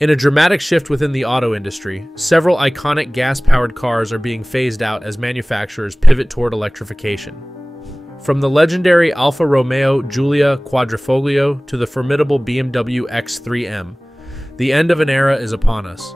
In a dramatic shift within the auto industry, several iconic gas powered cars are being phased out as manufacturers pivot toward electrification. From the legendary Alfa Romeo Giulia Quadrifoglio to the formidable BMW X3M, the end of an era is upon us.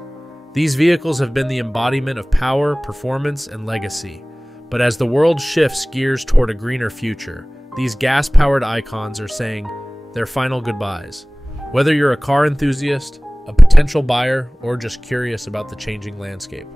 These vehicles have been the embodiment of power, performance, and legacy. But as the world shifts gears toward a greener future, these gas powered icons are saying their final goodbyes. Whether you're a car enthusiast, a potential buyer, or just curious about the changing landscape.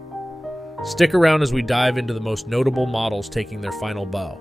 Stick around as we dive into the most notable models taking their final bow.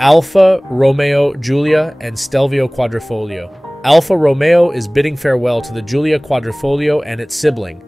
Alfa Romeo Giulia and Stelvio Quadrifoglio. Alfa Romeo is bidding farewell to the Giulia Quadrifoglio and its sibling,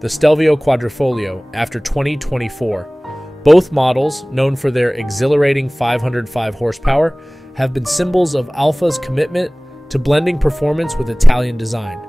the Stelvio Quadrifoglio, after 2024. Both models, known for their exhilarating 505 horsepower, have been symbols of Alfa's commitment to blending performance with Italian design.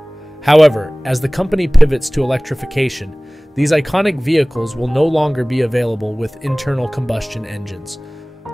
However, as the company pivots to electrification, these iconic vehicles will no longer be available with internal combustion engines.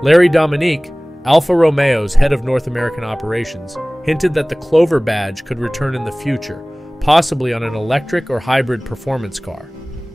Larry Dominique, Alfa Romeo's head of North American operations, hinted that the Clover badge could return in the future, possibly on an electric or hybrid performance car.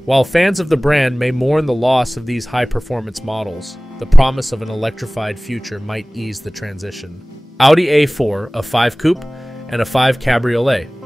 While fans of the brand may mourn the loss of these high performance models, the promise of an electrified future might ease the transition. Audi A4, A5 Coupe, and A5 Cabriolet.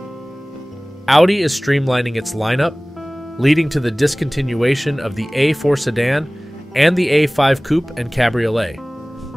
Audi is streamlining its lineup, leading to the discontinuation of the A4 sedan and the A5 Coupe and Cabriolet.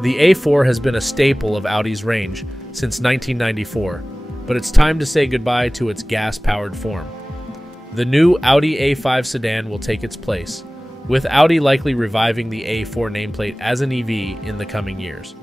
The A4 has been a staple of Audi's range since 1994, but it's time to say goodbye to its gas powered form. The new Audi A5 sedan will take its place, with Audi likely reviving the A4 nameplate as an EV in the coming years.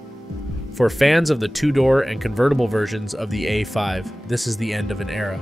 For fans of the two door and convertible versions of the A5, this is the end of an era.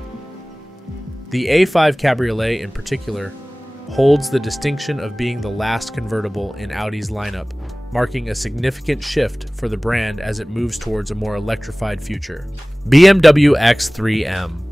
The A5 Cabriolet, in particular, holds the distinction of being the last convertible in Audi's lineup, marking a significant shift for the brand as it moves towards a more electrified future. BMW X3M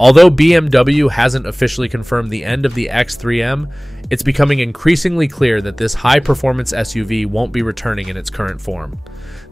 Although BMW hasn't officially confirmed the end of the X3M, it's becoming increasingly clear that this high performance SUV won't be returning in its current form.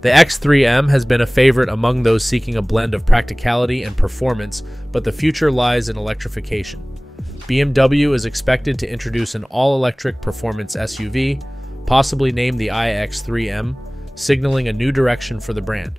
The X3M has been a favorite among those seeking a blend of practicality and performance, but the future lies in electrification. BMW is expected to introduce an all electric performance SUV, possibly named the iX3M, signaling a new direction for the brand.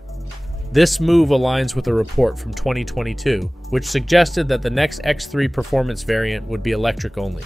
This move aligns with a report from 2022, which suggested that the next X3 performance variant would be electric only,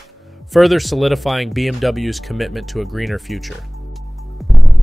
further solidifying BMW's commitment to a greener future.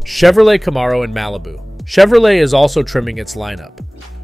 Chevrolet Camaro and Malibu. Chevrolet is also trimming its lineup,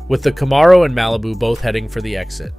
with the Camaro and Malibu both heading for the exit.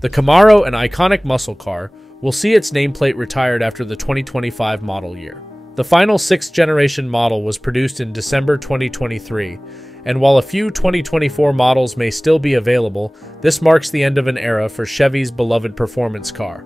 The Camaro, an iconic muscle car, will see its nameplate retired after the 2025 model year. The final sixth generation model was produced in December 2023 and while a few 2024 models may still be available, this marks the end of an era for Chevy's beloved performance car.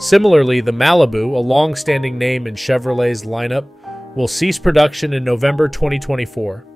Similarly, the Malibu, a long standing name in Chevrolet's lineup, will cease production in November 2024.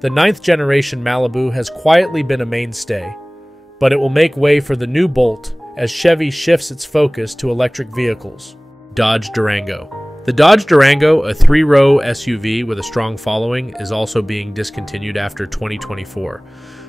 The ninth generation Malibu has quietly been a mainstay, but it will make way for the new Bolt as Chevy shifts its focus to electric vehicles. Dodge Durango. The Dodge Durango, a three row SUV with a strong following, is also being discontinued after 2024.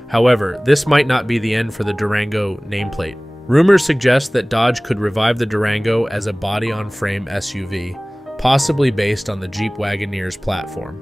However, this might not be the end for the Durango nameplate. Rumors suggest that Dodge could revive the Durango as a body on frame SUV, possibly based on the Jeep Wagoneer's platform.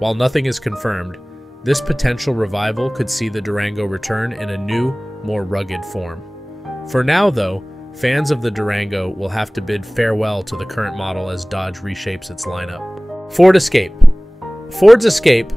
While nothing is confirmed, this potential revival could see the Durango return in a new, more rugged form. For now, though, Fans of the Durango will have to bid farewell to the current model as Dodge reshapes its lineup. Ford Escape Ford's Escape,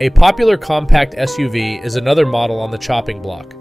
a popular compact SUV, is another model on the chopping block.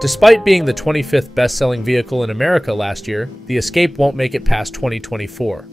Despite being the 25th best selling vehicle in America last year, the Escape won't make it past 2024.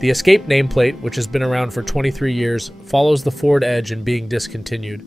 The Escape nameplate, which has been around for 23 years, follows the Ford Edge in being discontinued.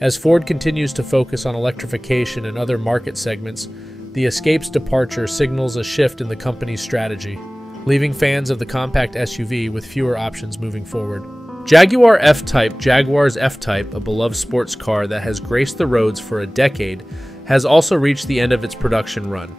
As Ford continues to focus on electrification and other market segments, the Escape's departure signals a shift in the company's strategy, leaving fans of the compact SUV with fewer options moving forward. Jaguar F Type Jaguar's F Type, a beloved sports car that has graced the roads for a decade, has also reached the end of its production run.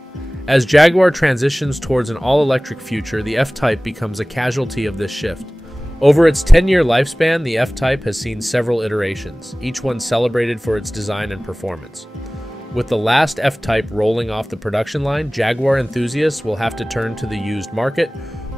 As Jaguar transitions towards an all electric future, the F Type becomes a casualty of this shift. Over its 10 year lifespan, the F Type has seen several iterations, each one celebrated for its design and performance. With the last F Type rolling off the production line, Jaguar enthusiasts will have to turn to the used market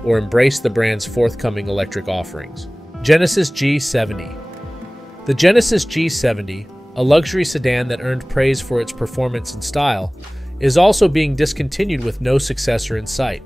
or embrace the brand's forthcoming electric offerings. Genesis G70 The Genesis G70, a luxury sedan that earned praise for its performance and style, is also being discontinued with no successor in sight.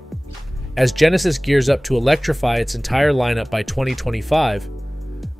As Genesis gears up to electrify its entire lineup by 2025,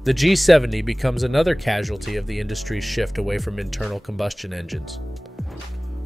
the G70 becomes another casualty of the industry's shift away from internal combustion engines.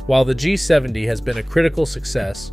While the G70 has been a critical success,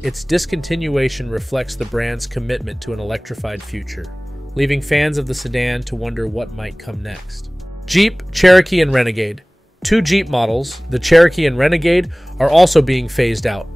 its discontinuation reflects the brand's commitment to an electrified future, leaving fans of the sedan to wonder what might come next. Jeep, Cherokee, and Renegade. Two Jeep models, the Cherokee and Renegade, are also being phased out.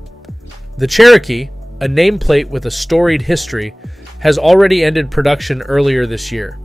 The Cherokee, a nameplate with a storied history, has already ended production earlier this year.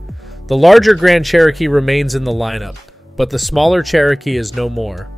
The larger Grand Cherokee remains in the lineup, but the smaller Cherokee is no more.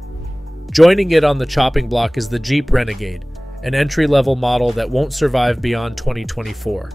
Joining it on the chopping block is the Jeep Renegade, an entry level model that won't survive beyond 2024.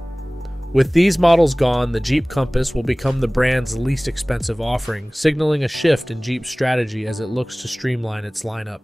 With these models gone, the Jeep Compass will become the brand's least expensive offering, signaling a shift in Jeep's strategy as it looks to streamline its lineup.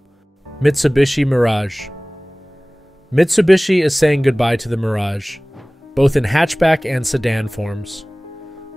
Mitsubishi Mirage Mitsubishi is saying goodbye to the Mirage, both in hatchback and sedan forms.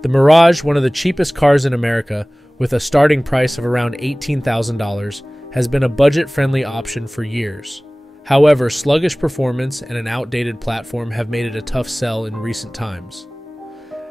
The Mirage, one of the cheapest cars in America, with a starting price of around $18,000, has been a budget friendly option for years. However, sluggish performance and an outdated platform have made it a tough sell in recent times.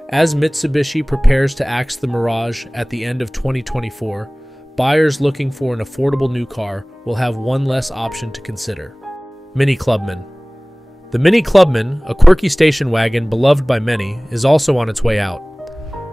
As Mitsubishi prepares to axe the Mirage at the end of 2024, buyers looking for an affordable new car will have one less option to consider. Mini Clubman. The Mini Clubman, a quirky station wagon beloved by many, is also on its way out.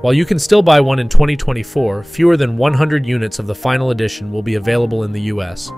While you can still buy one in 2024, fewer than 100 units of the final edition will be available in the US.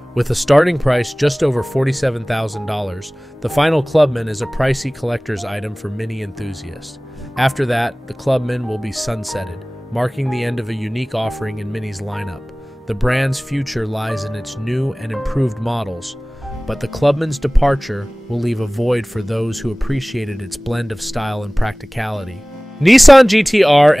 With a starting price just over $47,000, the final Clubman is a pricey collector's item for Mini enthusiasts. After that, the Clubman will be sunsetted, marking the end of a unique offering in Mini's lineup. The brand's future lies in its new and improved models, but the Clubman's departure will leave a void for those who appreciated its blend of style and practicality. Nissan GTR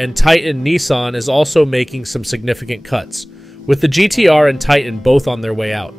and Titan Nissan is also making some significant cuts, with the GTR and Titan both on their way out.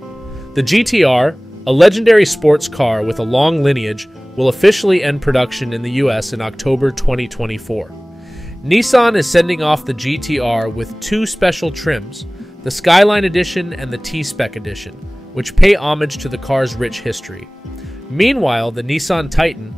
The GTR, a legendary sports car with a long lineage, will officially end production in the US in October 2024. Nissan is sending off the GTR with two special trims, the Skyline Edition and the T-Spec Edition, which pay homage to the car's rich history. Meanwhile, the Nissan Titan,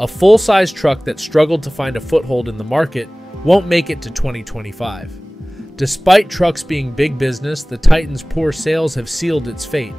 a full size truck that struggled to find a foothold in the market, won't make it to 2025. Despite trucks being big business, the Titan's poor sales have sealed its fate.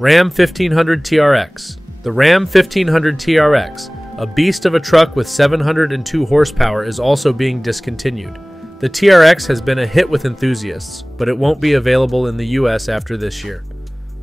Ram 1500 TRX. The Ram 1500 TRX, a beast of a truck with 702 horsepower, is also being discontinued. The TRX has been a hit with enthusiasts, but it won't be available in the US after this year.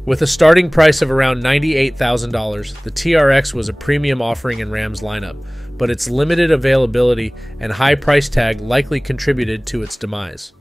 With a starting price of around $98,000, the TRX was a premium offering in Ram's lineup, but its limited availability and high price tag likely contributed to its demise.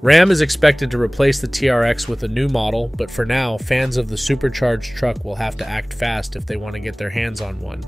Ram is expected to replace the TRX with a new model, but for now, fans of the supercharged truck will have to act fast if they want to get their hands on one.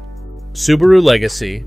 Subaru Legacy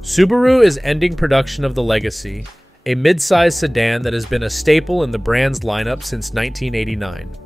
Subaru is ending production of the Legacy, a mid-size sedan that has been a staple in the brand's lineup since 1989.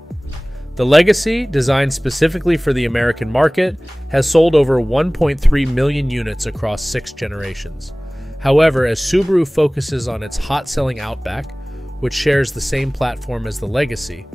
The Legacy, designed specifically for the American market, has sold over 1.3 million units across six generations. However, as Subaru focuses on its hot selling Outback, which shares the same platform as the Legacy,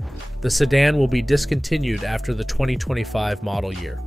the sedan will be discontinued after the 2025 model year.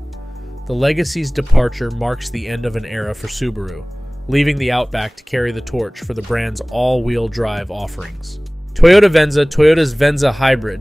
The Legacy's departure marks the end of an era for Subaru, leaving the Outback to carry the torch for the brand's all wheel drive offerings. Toyota Venza, Toyota's Venza Hybrid,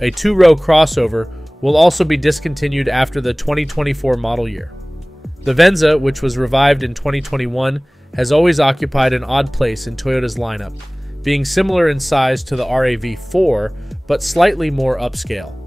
a two row crossover will also be discontinued after the 2024 model year. The Venza, which was revived in 2021, has always occupied an odd place in Toyota's lineup, being similar in size to the RAV4 but slightly more upscale.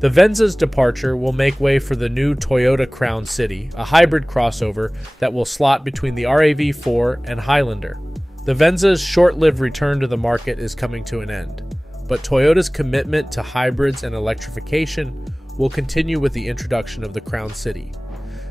The Venza's departure will make way for the new Toyota Crown City, a hybrid crossover that will slot between the RAV4 and Highlander. The Venza's short lived return to the market is coming to an end but Toyota's commitment to hybrids and electrification will continue with the introduction of the Crown City.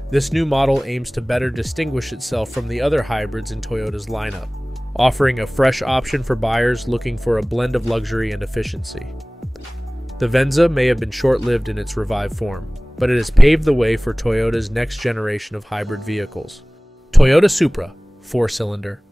This new model aims to better distinguish itself from the other hybrids in Toyota's lineup, offering a fresh option for buyers looking for a blend of luxury and efficiency. The Venza may have been short lived in its revived form, but it has paved the way for Toyota's next generation of hybrid vehicles. Toyota Supra, four cylinder.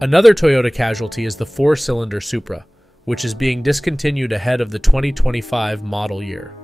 Another Toyota casualty is the four cylinder Supra, which is being discontinued ahead of the 2025 model year.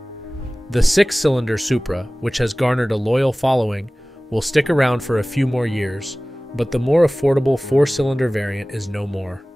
The six cylinder Supra, which has garnered a loyal following, will stick around for a few more years, but the more affordable four cylinder variant is no more.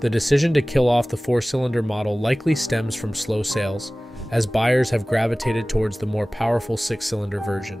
The decision to kill off the four cylinder model likely stems from slow sales, as buyers have gravitated towards the more powerful six cylinder version.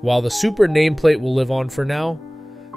While the Supra nameplate will live on for now,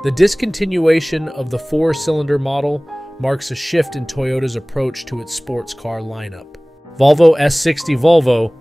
the discontinuation of the four cylinder model marks a shift in Toyota's approach to its sports car lineup. Volvo S60 Volvo,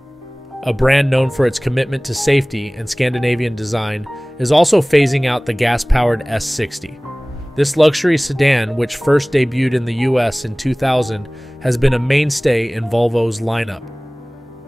a brand known for its commitment to safety and Scandinavian design, is also phasing out the gas powered S60. This luxury sedan, which first debuted in the US in 2000, has been a mainstay in Volvo's lineup.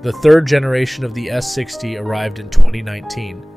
The third generation of the S60 arrived in 2019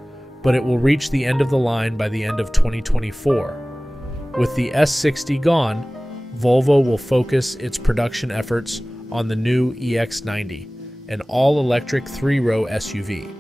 but it will reach the end of the line by the end of 2024. With the S60 gone, Volvo will focus its production efforts on the new EX90, an all electric three row SUV.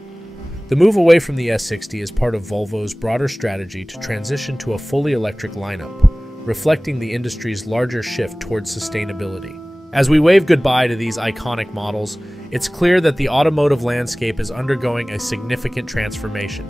The move away from the S60 is part of Volvo's broader strategy to transition to a fully electric lineup, reflecting the industry's larger shift towards sustainability. As we wave goodbye to these iconic models, it's clear that the automotive landscape is undergoing a significant transformation.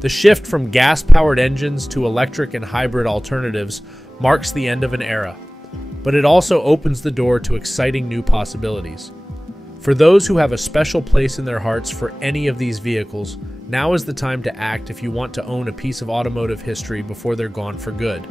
The shift from gas powered engines to electric and hybrid alternatives marks the end of an era, but it also opens the door to exciting new possibilities. For those who have a special place in their hearts for any of these vehicles, now is the time to act if you want to own a piece of automotive history before they're gone for good.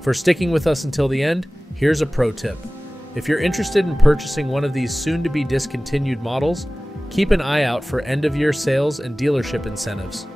For sticking with us until the end, here's a pro tip. If you're interested in purchasing one of these soon to be discontinued models, keep an eye out for end of year sales and dealership incentives.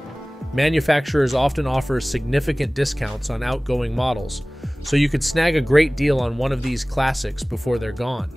Manufacturers often offer significant discounts on outgoing models, so you could snag a great deal on one of these classics before they're gone.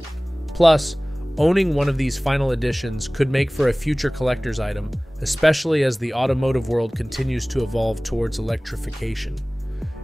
Plus, owning one of these final editions could make for a future collector's item, especially as the automotive world continues to evolve towards electrification.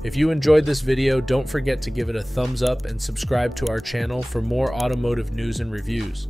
If you enjoyed this video, don't forget to give it a thumbs up and subscribe to our channel for more automotive news and reviews.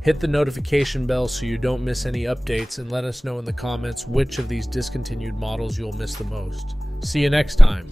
Hit the notification bell so you don't miss any updates and let us know in the comments which of these discontinued models you'll miss the most. See you next time.